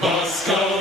Moscow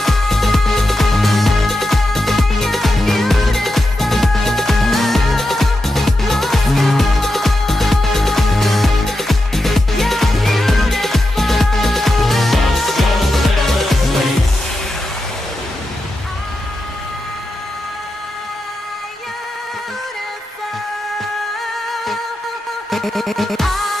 I